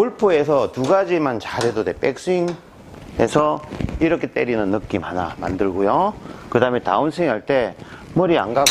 골프에서 두 가지만 잘해도 돼. 백스윙에서 이렇게 때리는 느낌 하나 만들고요. 그 다음에 다운스윙 할 때 머리 안 가고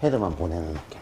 헤드만 보내는 느낌.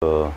그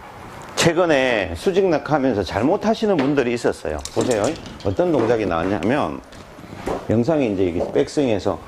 최근에 수직낙 하면서 잘못하시는 분들이 있었어요. 보세요. 어떤 동작이 나왔냐면 영상에 이제 백스윙에서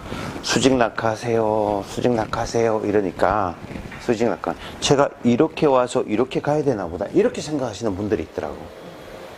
수직낙 하세요. 수직낙 하세요. 이러니까 하 제가 이렇게 와서 이렇게 가야 되나 보다. 이렇게 생각하시는 분들이 있더라고.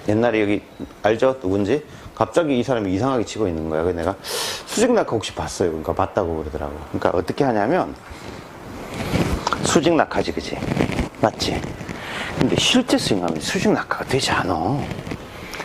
옛날에 여기 알죠? 누군지? 갑자기 이 사람이 이상하게 치고 있는 거야. 그래서 내가 수직낙하 혹시 봤어요? 그러니까 봤다고 그러더라고. 그러니까 어떻게 하냐면 수직 낙하지, 그지? 맞지? 근데 실제 스윙하면 수직 낙하가 되지 않아.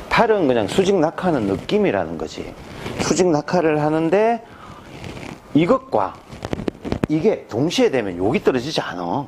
팔은 그냥 수직 낙하는 느낌이라는 거지. 수직 낙하를 하는데 이것과 이게 동시에 되면 여기 떨어지지 않아.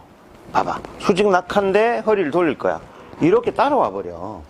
봐봐. 수직 낙하인데 허리를 돌릴 거야. 이렇게 따라와 버려.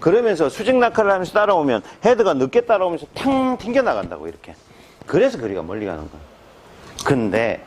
그러면서 수직 낙하를 하면서 따라오면 헤드가 늦게 따라오면서 탕 튕겨 나간다고 이렇게. 그래서 거리가 멀리 가는 거야. 근데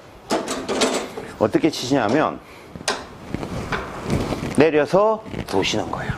어떻게 치시냐면 내려서 도시는 거예요.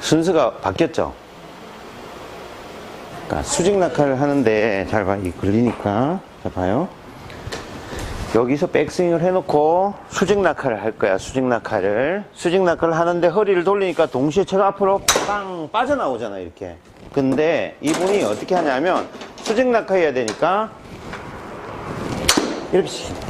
순서가 바뀌었죠. 그러니까 수직 낙하를 하는데 잘 봐, 이 걸리니까 자 봐요. 여기서 백스윙을 해놓고 수직 낙하를 할 거야. 수직 낙하를 수직 낙하를 하는데 허리를 돌리니까 동시에 제가 앞으로 빵 빠져나오잖아 이렇게. 근데 이분이 어떻게 하냐면 수직 낙하 해야 되니까 이렇게 치는.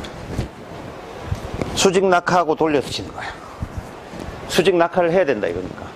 수직 낙하하고 돌려서 치는 거야. 수직 낙하를 해야 된다 이거니까.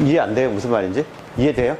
이해 안 돼요? 무슨 말인지? 이해돼요?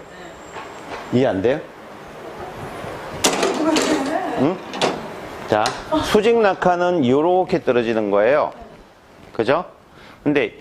이해 안 돼요? 자, 수직 낙하는 요렇게 떨어지는 거예요. 그죠? 근데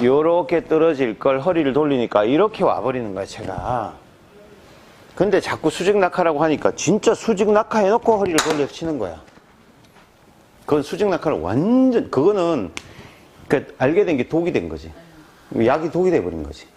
요렇게 떨어질 걸 허리를 돌리니까 이렇게 와버리는 거야, 제가. 근데 자꾸 수직 낙하라고 하니까 진짜 수직 낙하 해놓고 허리를 돌려서 치는 거야. 그건 수직 낙하를 완전, 그거는 그 알게 된 게 독이 된 거지. 약이 독이 돼버린 거지.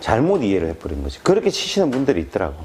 잘못 이해를 해버린 거지. 그렇게 치시는 분들이 있더라고.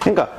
그러니까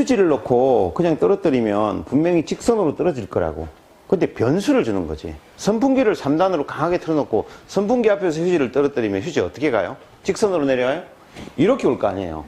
휴지를 넣고 그냥 떨어뜨리면 분명히 직선으로 떨어질 거라고. 근데 변수를 주는 거지. 선풍기를 3단으로 강하게 틀어놓고 선풍기 앞에서 휴지를 떨어뜨리면 휴지 어떻게 가요? 직선으로 내려와요? 이렇게 올 거 아니에요.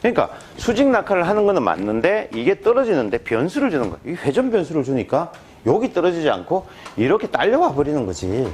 그러니까 수직 낙하를 하는 거는 맞는데 이게 떨어지는데 변수를 주는 거야. 이 회전 변수를 주니까 여기 떨어지지 않고 이렇게 딸려와 버리는 거지.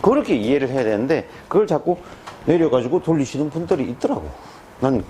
그렇게 이해를 해야 되는데 그걸 자꾸 내려가지고 돌리시는 분들이 있더라고. 난,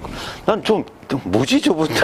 난 좀, 뭐지 저분들.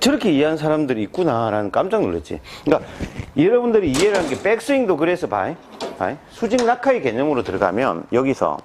저렇게 이해한 사람들이 있구나라는 깜짝 놀랐지. 그러니까 여러분들이 이해를 하는 게 백스윙도 그래서 봐. 봐. 수직 낙하의 개념으로 들어가면 여기서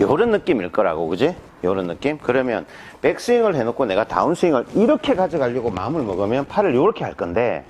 요런 느낌일 거라고, 그지? 요런 느낌? 그러면 백스윙을 해놓고 내가 다운스윙을 이렇게 가져가려고 마음을 먹으면 팔을 요렇게 할 건데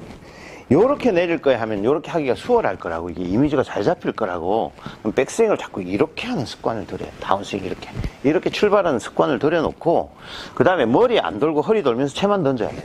요렇게 내릴 거야 하면 요렇게 하기가 수월할 거라고 이게 이미지가 잘 잡힐 거라고. 백스윙을 자꾸 이렇게 하는 습관을 들여요 다운스윙 이렇게. 이렇게 출발하는 습관을 들여놓고 그 다음에 머리 안 돌고 허리 돌면서 채만 던져야 돼.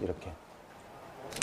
이렇게.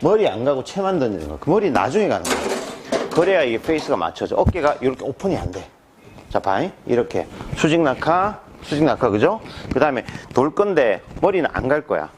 머리 안 가고 채만 던지는 거그 머리 나중에 가는 거야. 그래야 이게 페이스가 맞춰져. 어깨가 이렇게 오픈이 안돼자 봐이. 이렇게. 수직 낙하. 수직 낙하 그죠? 그 다음에 돌 건데 머리는 안 갈 거야.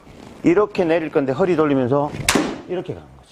이렇게 내릴 건데 허리 돌리면서 이렇게 가는 거지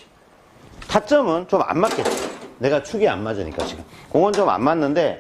타점은 좀 안 맞겠지. 내가 축이 안 맞으니까 지금. 공은 좀 안 맞는데,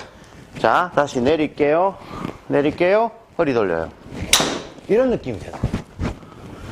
자, 다시 내릴게요. 내릴게요. 허리 돌려요. 이런 느낌이 거예요.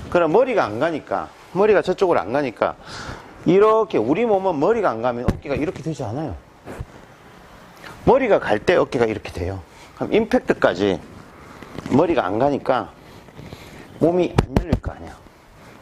그럼 머리가 안 가니까, 머리가 저쪽으로 안 가니까, 이렇게 우리 몸은 머리가 안 가면 어깨가 이렇게 되지 않아요. 머리가 갈 때 어깨가 이렇게 돼요. 그럼 임팩트까지 머리가 안 가니까 몸이 안 열릴 거 아니야.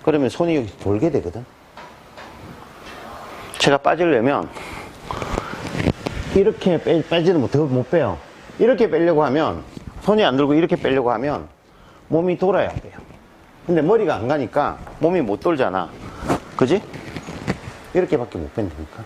그러면 손이 여기 돌게 되거든. 제가 빠지려면 이렇게 빼, 빼지는 못, 못 빼요. 이렇게 빼려고 하면 손이 안 들고 이렇게 빼려고 하면 몸이 돌아야 돼요. 근데 머리가 안 가니까 몸이 못 돌잖아. 그지? 이렇게밖에 못 뺀다니까.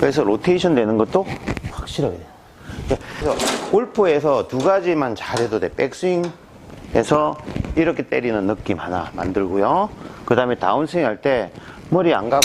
그래서 로테이션 되는 것도 확실하게 돼요. 그래서 골프에서 두 가지만 잘해도 돼. 백스윙에서 이렇게 때리는 느낌 하나 만들고요. 그 다음에 다운스윙 할 때 머리 안 가고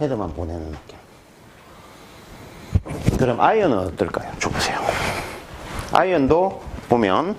헤드만 보내는 느낌. 그럼 아이언은 어떨까요? 줘보세요. 아이언도 보면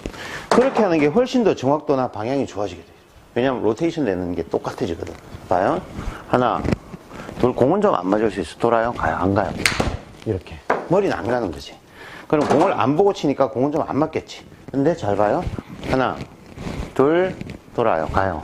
그렇게 하는 게 훨씬 더 정확도나 방향이 좋아지게 돼요. 왜냐하면 로테이션 되는 게 똑같아지거든. 봐요. 하나, 둘, 공은 좀 안 맞을 수 있어. 돌아요? 가요? 안 가요? 이렇게. 머리는 안 가는 거지. 그럼 공을 안 보고 치니까 공은 좀 안 맞겠지. 근데 잘 봐요. 하나, 둘, 돌아요. 가요.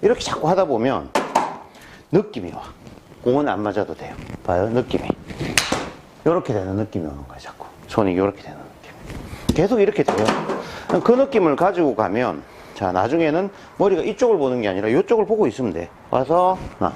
이렇게 자꾸 하다 보면 느낌이 와. 공은 안 맞아도 돼요. 봐요. 느낌이. 이렇게 되는 느낌이 오는 거야, 자꾸. 손이 이렇게 되는 느낌. 계속 이렇게 돼요. 그 느낌을 가지고 가면, 자, 나중에는 머리가 이쪽을 보는 게 아니라 이쪽을 보고 있으면 돼. 와서, 하나.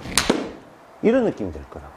이런 느낌이 될 거라고.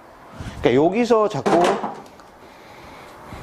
그러니까 여기서 자꾸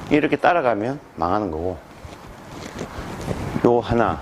이렇게 따라가면 망하는 거고. 요 하나,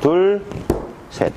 둘, 셋.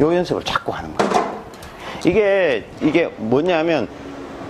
요 연습을 자꾸 하는 거야. 이게, 이게 뭐냐면,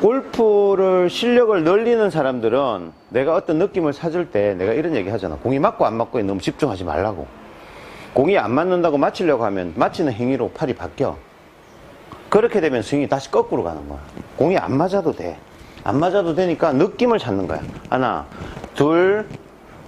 골프를 실력을 늘리는 사람들은 내가 어떤 느낌을 찾을 때 내가 이런 얘기 하잖아. 공이 맞고 안 맞고에 너무 집중하지 말라고. 공이 안 맞는다고 맞추려고 하면 맞히는 행위로 팔이 바뀌어. 그렇게 되면 스윙이 다시 거꾸로 가는 거야. 공이 안 맞아도 돼. 안 맞아도 되니까 느낌을 찾는 거야. 하나, 둘,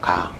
가.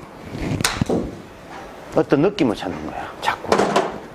어떤 느낌을 찾는 거야. 자꾸.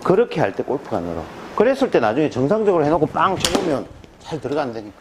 그렇게 할 때 골프가 늘어. 그랬을 때 나중에 정상적으로 해놓고 빵 쳐보면 잘 들어간다니까.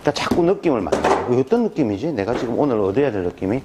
그러니까 자꾸 느낌을. 이거 어떤 느낌이지? 내가 지금 오늘 얻어야 될 느낌이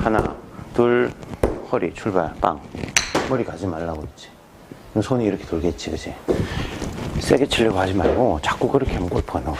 하나, 둘, 허리, 출발, 빵. 머리 가지 말라고 했지. 손이 이렇게 돌겠지, 그지? 세게 치려고 하지 말고 자꾸 그렇게 하면 골프가 나와.